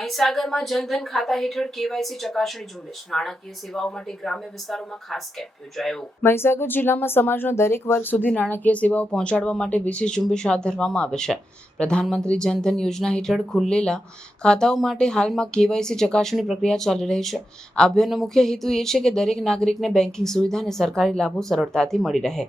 મહીસાગરમાં જનધન ખાતા હેઠળ કેવાયસી ચકાસણી ઝુંબેશ. નાણાકીય સેવાઓ માટે ગ્રામ્ય વિસ્તારોમાં ખાસ કેમ્પ યોજાયો. મહીસાગર જિલ્લામાં સમાજના દરેક વર્ગ સુધી નાણાકીય સેવાઓ પહોંચાડવા માટે વિશેષ ઝુંબેશ હાથ ધરવામાં આવે છે. પ્રધાનમંત્રી જનધન યોજના હેઠળ ખુલ્લેલા ખાતાઓ માટે હાલમાં કેવાયસી ચકાસણી પ્રક્રિયા ચાલી રહી છે. આ અભિયાનનો મુખ્ય હેતુ એ છે કે દરેક નાગરિકને બેન્કિંગ સુવિધા અને સરકારી લાભો સરળતાથી મળી રહે.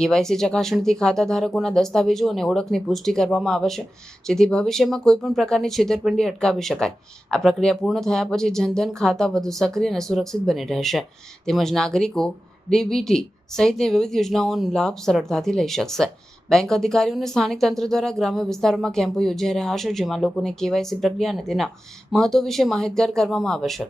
કેવાયસી ચકાસણીથી ખાતા ધારકોના દસ્તાવેજો અને ઓળખની પુષ્ટિ કરવામાં આવે છે, જેથી ભવિષ્યમાં કોઈપણ પ્રકારની છેતરપિંડી અટકાવી શકાય. આ પ્રક્રિયા પૂર્ણ થયા પછી જનધન ખાતા વધુ સક્રિય અને સુરક્ષિત બની રહેશે. તેમજ નાગરિકો ડીબીટી સહિતની વિવિધ યોજનાઓનો લાભ સરળતાથી લઈ શકશે. બેંક અધિકારીઓને સ્થાનિક તંત્ર દ્વારા ગ્રામ્ય વિસ્તારોમાં કેમ્પો યોજાઈ રહ્યા છે, જેમાં લોકોને કેવાયસી પ્રક્રિયા અને તેના મહત્વ વિશે માહિતગાર કરવામાં આવશે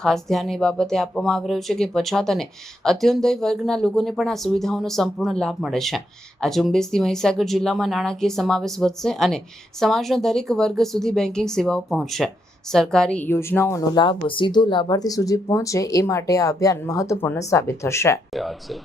ખાસ ધ્યાન એ બાબતે આપવામાં આવી રહ્યું છે કે પછાત અને અત્યંતય વર્ગના લોકોને પણ આ સુવિધાઓનો સંપૂર્ણ લાભ મળે છે. આ ઝુંબેશથી મહીસાગર જિલ્લામાં નાણાકીય સમાવેશ વધશે અને સમાજના દરેક વર્ગ સુધી બેન્કિંગ સેવાઓ પહોંચશે. સરકારી યોજનાઓનો લાભ સીધો લાભાર્થી સુધી પહોંચે એ માટે આ અભિયાન મહત્વપૂર્ણ સાબિત થશે आज से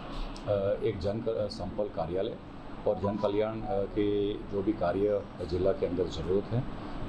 अ, एक जन क- संपर्क कार्यालय और जन कल्याण अ, के जो भी कार्य जिला के अंदर ज़रूरत है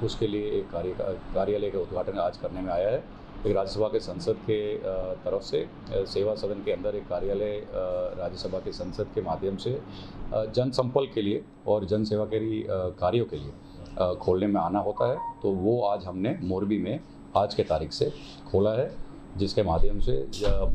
उसके लिए एक कार्य कार्यालय का उद्घाटन आज करने में आया है एक राज्यसभा के संसद के अ, तरफ से अ, सेवा सदन के अंदर एक कार्यालय अ, राज्यसभा के संसद के माध्यम से अ, जनसंपर्क के लिए और जन सेवा के लिए, अ, कार्यों के लिए अ, खोलने में आना होता है तो वो आज हमने मोरबी में आज के तारीख से खोला है, जिसके माध्यम से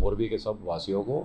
मोरबी के सब वासियों को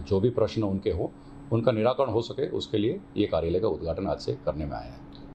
जो भी प्रश्न उनके हों, उनका निराकरण हो सके, उसके लिए ये कार्यालय का उद्घाटन आज से करने में आया है।